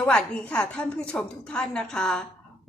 สวัสดีค่ะท่านผู้ชมทุกท่านนะคะ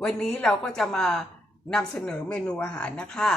วันนี้เราก็จะมานำเสนอเมนูอาหารนะคะ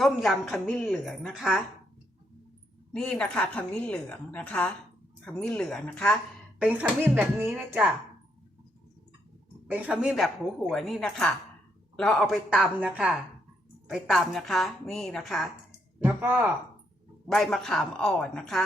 ต้มยำขมิ้นเหลืองนะคะ นี่นะคะขมิ้นเหลืองนะคะขมิ้นเหลืองนะคะ เป็นขมิ้นแบบนี้นะจ๊ะเป็นขมิ้นแบบหัวหัวนี่นะคะ เราเอาไปตำนะคะ ไปตำนะคะ นี่นะคะ แล้วก็ใบมะขามอ่อนนะคะ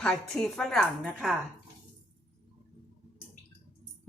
ผักชีฝรั่งนะคะ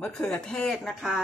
มะเขือเทศนะคะ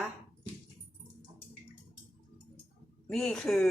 นี่คือ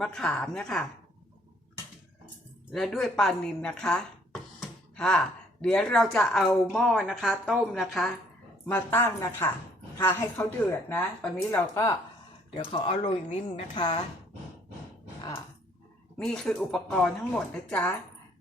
มะขามนะคะ และด้วยปลานิลนะคะ ค่ะ เดี๋ยวเราจะเอาหม้อนะคะ ต้มนะคะ มาตั้งนะคะค่ะให้เขาเดือดนะ ตอนนี้เราก็เดี๋ยวขอเอาโรยนิดนนะคะอ่านี่คืออุปกรณ์ทั้งหมดนะจ๊ะ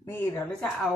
นี่เดี๋ยวเราจะเอา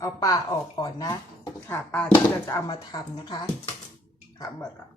เอาปลาออกก่อนนะ ค่ะปลาที่เราจะเอามาทำนะคะค่ะเบิดอะ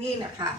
นี่นะคะ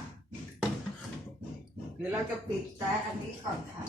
เดี๋ยวเราจะปิดแก๊สอันนี้ก่อนค่ะ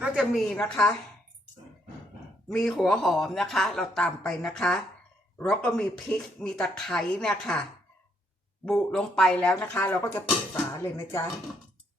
ก็จะมีนะคะ มีหัวหอมนะคะ เราตามไปนะคะ แล้วก็มีพริก มีตะไคร้เนี่ยค่ะ บุลงไปแล้วนะคะ เราก็จะปิดฝาเลยนะจ๊ะ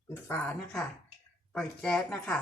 ปิดฝานะคะปล่อยแก๊สนะคะ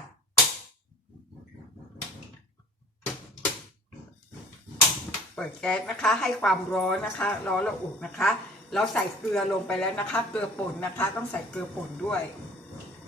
เปิดแก๊สนะคะให้ความร้อนนะคะ ร้อนระอุนะคะ เราใส่เกลือลงไปแล้วนะคะ เกลือป่นนะคะ ต้องใส่เกลือป่นด้วย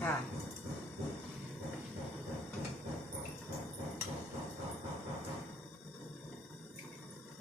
ค่ะ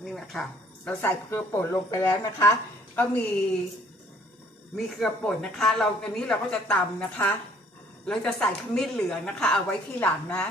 นี่นะคะเราใส่เกลือป่นลงไปแล้วนะคะ ก็มีมีเกลือป่นนะคะ เราอันนี้เราก็จะตำนะคะ เราจะใส่ขมิ้นเหลืองนะคะ เอาไว้ที่หลังนะ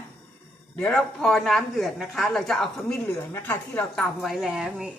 เดี๋ยวเราพอน้ำเดือดนะคะ เราจะเอาขมิ้นเหลืองนะคะ ที่เราตำไว้แล้วนี่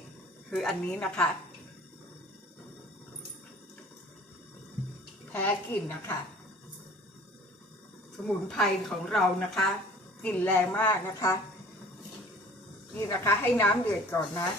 คืออันนี้นะคะแพ้กลิ่นนะคะ สมุนไพรของเรานะคะกลิ่นแรงมากนะคะ นี่นะคะ ให้น้ำเดือดก่อนนะ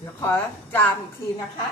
เดี๋ยวขอจามอีกทีนะคะ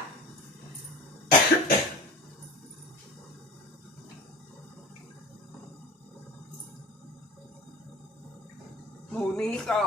หมูนี้ก็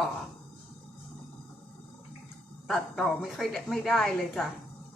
ตัดต่อไม่ค่อยไม่ได้เลยจ้ะ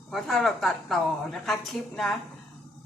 เพราะถ้าเราตัดต่อนะคะ คลิปนะ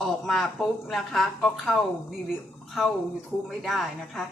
ออกมาปุ๊บนะคะ ก็เข้าวิดีเข้า YouTube ไม่ได้นะคะ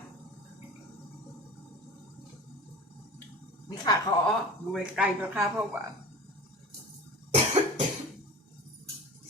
นี่ค่ะขอดูไกลๆนะคะเพราะว่า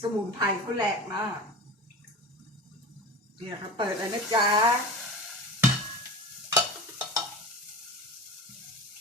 สมุนไพรเขาแรงมากเนี่ยค่ะเปิดแล้วนะจ๊ะ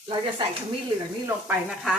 เราจะใส่ขมิ้นเหลืองนี่ลงไปนะคะ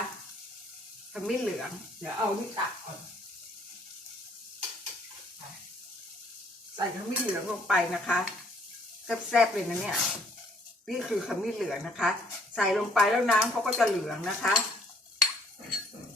ขมิ้นเหลือง เดี๋ยวเอานี่ตักก่อนใส่ขมิ้นเหลืองลงไปนะคะแซ่บๆเลยนะเนี่ยนี่คือขมิ้นเหลืองนะคะ ใส่ลงไปแล้วน้ำเขาก็จะเหลืองนะคะ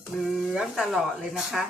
เหลืองตลอดเลยนะคะ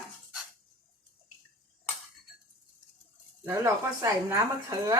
แล้วเราก็ใส่น้ำมะเขือ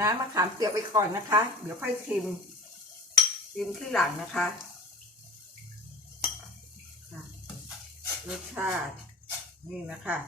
น้ำมะขามเปียกไปก่อนนะคะ เดี๋ยวค่อยชิมชิมที่หลังนะคะรสชาตินี่นะคะ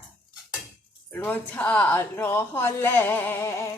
รสชาติร้อนแรง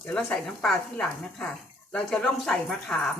เดี๋ยวเราใส่น้ำปลาที่หลังนะคะ เราจะต้องใส่มะขาม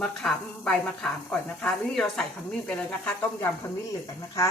มะขามใบมะขามก่อนนะคะ นี่เราใส่ขมิ้นไปแล้วนะคะ ต้มยำขมิ้นเหลืองนะคะ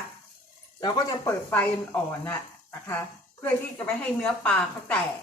เราก็จะเปิดไฟอ่อนน่ะนะคะ เพื่อที่จะไม่ให้เนื้อปลาเขาแตก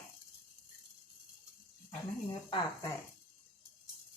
ไม่ให้เนื้อปลาแตก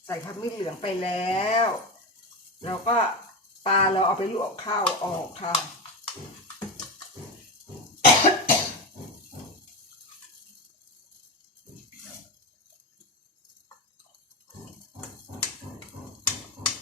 ใส่ขมิ้นเหลืองไปแล้วเราก็ปลาเราเอาไปลวกข้าวออกค่ะ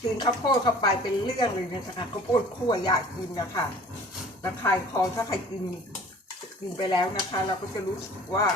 กินข้าวโพดเข้าไปเป็นเรื่องเลยนะคะข้าวโพดคั่วอยากกินนะคะ ระคายคอถ้าใครกินกินไปแล้วนะคะ เราก็จะรู้สึกว่า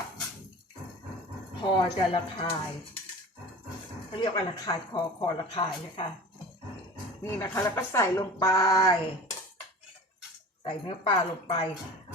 คอจะระคายเขาเรียกว่าระคายคอคอระคายนะคะ นี่นะคะแล้วก็ใส่ลงไป ใส่เนื้อปลาลงไป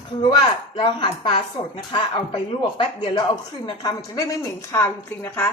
คือว่าเราหั่นปลาสดนะคะ เอาไปลวกแป๊บเดียวแล้วเอาขึ้นนะคะ มันจะได้ไม่เหม็นคาวจริงๆนะคะ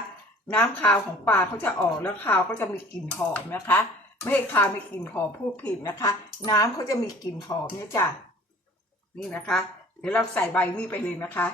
น้ำคาวของปลาเขาจะออกแล้วคาวก็จะมีกลิ่นหอมนะคะ ไม่ให้คามีกลิ่นหอมพูดผิดนะคะ น้ำเขาจะมีกลิ่นหอมเนี่ยจ้ะนี่นะคะ เดี๋ยวเราใส่ใบนี่ไปเลยนะคะ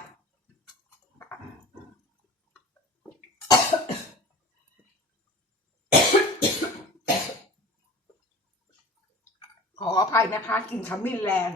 ขออภัยนะคะกลิ่นขมิ้นแรง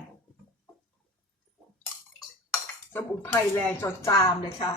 สมุนไพรแรงจนจามเลยค่ะ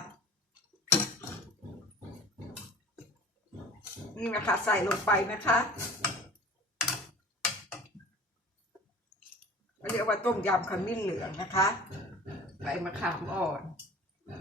นี่นะคะใส่ลงไปนะคะ เรียกว่าต้มยำขมิ้นเหลืองนะคะใส่มะขามอ่อน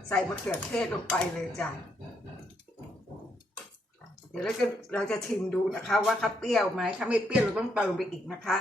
ใส่มะเขือเทศลงไปเลยจ้ะเดี๋ยวเราจะเราจะชิมดูนะคะ ว่าเขาเปรี้ยวไหมถ้าไม่เปรี้ยวเราต้องเติมไปอีกนะคะ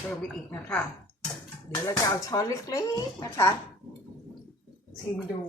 เติมไปอีกนะคะ เดี๋ยวเราจะเอาช้อนเล็กๆนะคะ ชิมดู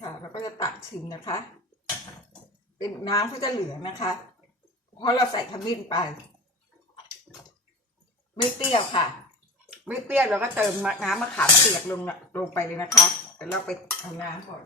ค่ะเราก็จะตักชิมนะคะ เป็นน้ำก็จะเหลือนะคะ เพราะเราใส่ขมิ้นไป ไม่เปรี้ยวค่ะ ไม่เปรี้ยวเราก็เติมน้ำมะขามเปียกลงลงไปเลยนะคะเดี๋ยวเราไปเอาน้ำก่อน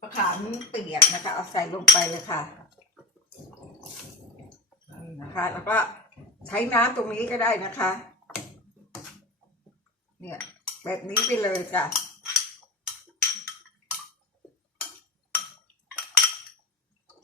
มะขามเปียกนะคะ เอาใส่ลงไปเลยค่ะนะคะ แล้วก็ ใช้น้ำตรงนี้ก็ได้นะคะ เนี่ยแบบนี้ไปเลยจ้ะ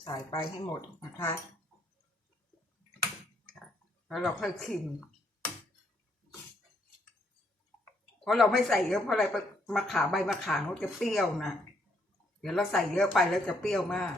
ใส่ไปให้หมดนะคะ แล้วเราค่อยชิมเพราะเราไม่ใส่เยอะเพราะอะไรมะขามใบมะขามเขาจะเปรี้ยวนะ เดี๋ยวเราใส่เยอะไปแล้วจะเปรี้ยวมาก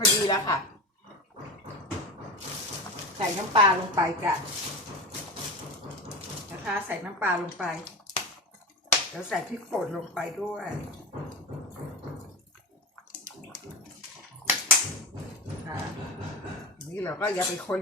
พอดีแล้วค่ะ ใส่น้ำปลาลงไปจ้ะนะคะ ใส่น้ำปลาลงไป แล้วใส่พริกป่นลงไปด้วยค่ะนี่เราก็อย่าไปคน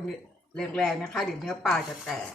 แรงๆนะคะ เดี๋ยวเนื้อปลาจะแตก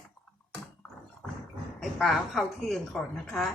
ให้ปลาเข้าที่กันก่อนนะคะ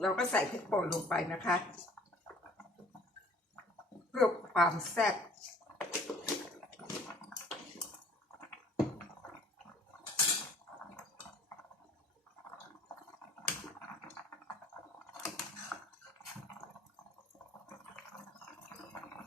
เราก็ใส่พริกป่นลงไปนะคะ เพื่อความแซ่บ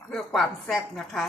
เพื่อความแซ่บนะคะ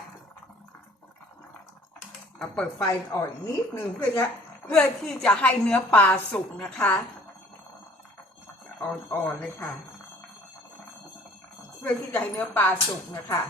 เอาเปิดไฟอ่อนนิดนึงเพื่อจะเพื่อที่จะให้เนื้อปลาสุกนะคะ อ่อนๆเลยค่ะ เพื่อที่จะให้เนื้อปลาสุกนะคะ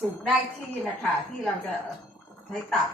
สุกได้ที่นะคะ ที่เราจะใช้ตัก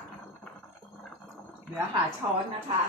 เดี๋ยวหาช้อนนะคะ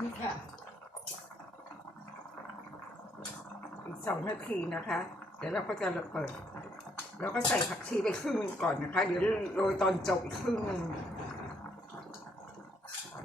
นี่ค่ะ อีก สองนาทีนะคะ เดี๋ยวเราก็จะเปิด แล้วก็ใส่ผักชีไปครึ่งนึงก่อนนะคะ เดี๋ยวโรยตอนจบอีกครึ่งนึง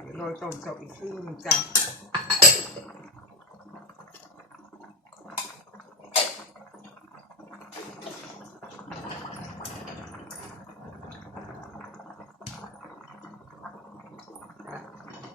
เดี๋ยวโรยตอนจบอีกครึ่งนึงจ้ะ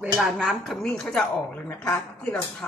เวลาน้ำขมิ้นเขาจะออกเลยนะคะ ที่เราท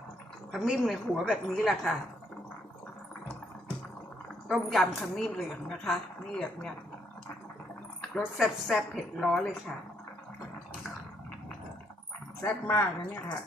ำขมิ้นในหัวแบบนี้แหละค่ะ ต้มยำขมิ้นเหลืองนะคะนี่แบบเนี้ยรสแซ่บแซ่บๆเผ็ดร้อนเลยค่ะ แซ่บมากนะเนี่ยค่ะ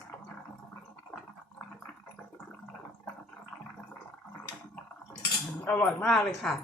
อืมอร่อยมากเลยค่ะ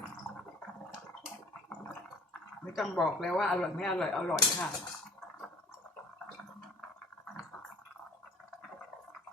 ไม่ต้องบอกแล้วว่าอร่อยไม่อร่อยอร่อยค่ะ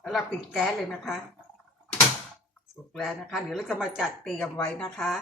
แล้วเราปิดแก๊สเลยนะคะุกแล้วนะคะ เดี๋ยวเราจะมาจัดเตรียมไว้นะคะ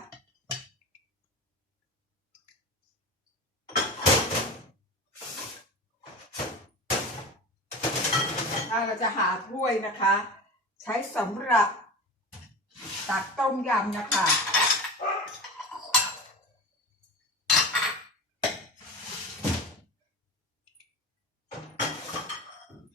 เราจะหาถ้วยนะคะ ใช้สำหรับตักต้มยำนะคะ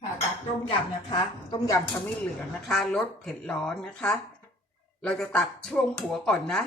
ค่ะตักต้มยำนะคะ ต้มยำขมิ้นเหลืองนะคะลดเผ็ดร้อนนะคะ เราจะตักช่วงหัวก่อนนะ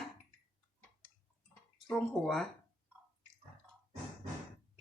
ช่วงหัว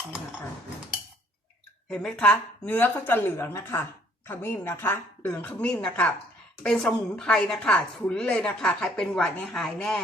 นี่นะคะเห็นไหมคะ เนื้อก็จะเหลืองนะคะขมิ้นนะคะ เหลืองขมิ้นนะคะ เป็นสมุนไพรนะคะฉุนเลยนะคะ ใครเป็นหวัดเนี่ยหายแน่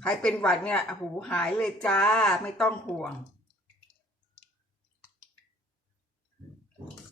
ใครเป็นหวัดเนี่ยหูหายเลยจ้า ไม่ต้องห่วง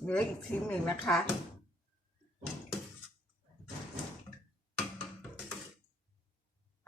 เนื้ออีกชิ้นหนึ่งนะคะ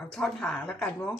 เอาช้อนหางแล้วกันเนาะ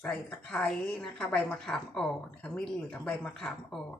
ใส่ตะไคร้นะคะ ใบมะขามอ่อนขมิ้นเหลืองใบมะขามอ่อน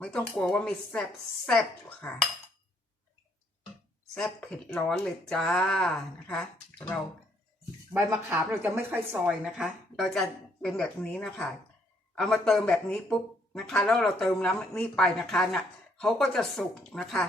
ไม่ต้องกลัวว่าไม่แซ่บแซ่บค่ะ แซ่บเผ็ดร้อนเลยจ้านะคะ เราใบมะขามเราจะไม่ค่อยซอยนะคะ เราจะเป็นแบบนี้นะคะ เอามาเติมแบบนี้ปุ๊บ นะคะ แล้วเราเติมน้ำนี่ไปนะคะน่ะเขาก็จะสุกนะคะ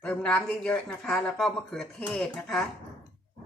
เติมน้ำเยอะๆนะคะ แล้วก็มะเขือเทศนะคะ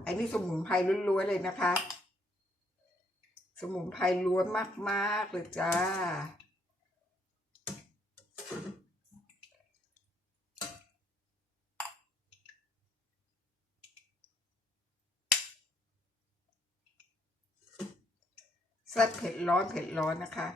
ไอ้นี่สมุนไพรล้วนๆเลยนะคะ สมุนไพรล้วนมากๆเลยจ้า แซ่บเผ็ดร้อนเผ็ดร้อนนะคะ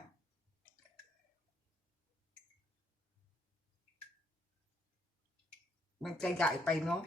มันจะใหญ่ไปเนาะ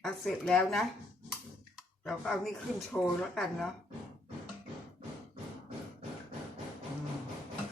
เอาเสร็จแล้วนะ เราก็เอานี่ขึ้นโชว์แล้วกันเนาะ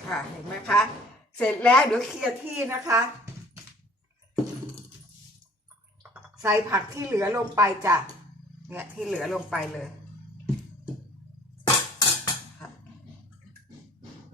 ค่ะเห็นไหมคะ เสร็จแล้วเดี๋ยวเคลียร์ที่นะคะ ใส่ผักที่เหลือลงไปจ้ะเนี่ยที่เหลือลงไปเลย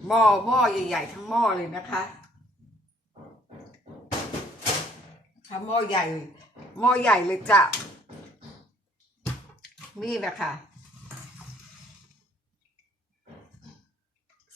หม้อหม้อใหญ่ๆทั้งหม้อเลยนะคะถ้าหม้อใหญ่หม้อใหญ่เลยจ้ะนี่นะคะ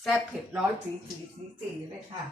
แซ่บเผ็ดร้อนจีจีจีจีเลยค่ะ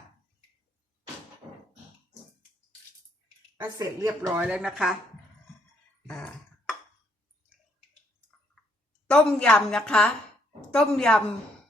ก็เสร็จเรียบร้อยแล้วนะคะต้มยำนะคะ ต้มยำ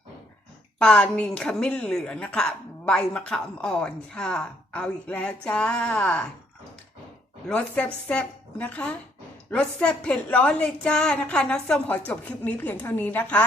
ปลานินขมิ้นเหลืองนะคะ ใบมะขามอ่อนค่ะ เอาอีกแล้วจ้ารสแซ่บๆนะคะรสแซ่บเผ็ดร้อนเลยจ้านะคะน้าส้มขอจบคลิปนี้เพียงเท่านี้นะคะ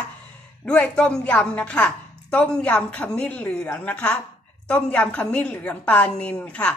ด้วยต้มยำนะคะ ต้มยำขมิ้นเหลืองนะคะ ต้มยำขมิ้นเหลืองปลานินค่ะ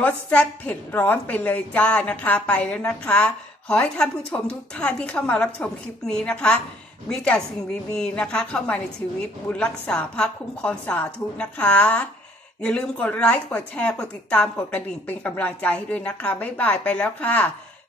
รสแซ่บเผ็ดร้อนไปเลยจ้านะคะไปแล้วนะคะ ขอให้ท่านผู้ชมทุกท่านที่เข้ามารับชมคลิปนี้นะคะ มีแต่สิ่งดีๆนะคะ เข้ามาในชีวิตบุญรักษาพระคุ้มครองสาธุนะคะ อย่าลืมกดไลค์กดแชร์กดติดตามกดกระดิ่งเป็นกำลังใจให้ด้วยนะคะ บ๊ายบายไปแล้วค่ะ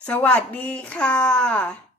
สวัสดีค่ะ